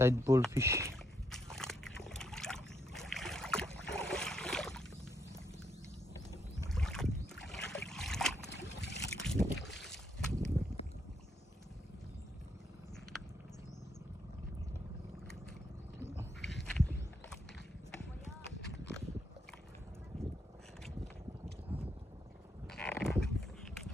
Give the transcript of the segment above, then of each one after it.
Tide pool fish.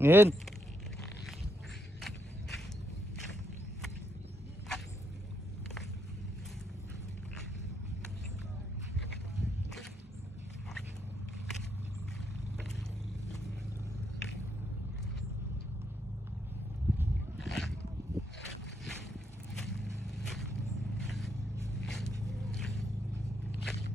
Ngayon.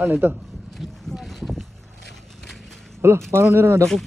Ano ito? Hala, nadako?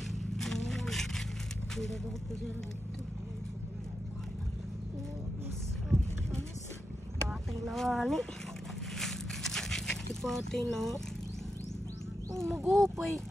Patay na nga ni. Di patay na. Oh, mag-upay.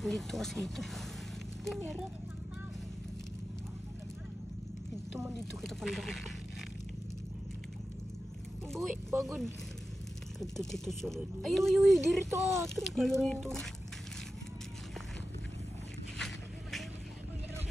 Dito kasi ito. Tinira. Dito man dito kita pandakot. Buwi, pagod. Dito dito sulod. Ayaw, ayaw, ayaw. Dirito. Dirito.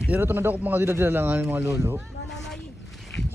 Dira to nadako mga didadalangan mga lolo.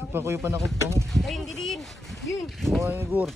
Super ko yung panakot pa mo. Ay, hindi din. Yun. Oh, ay gur.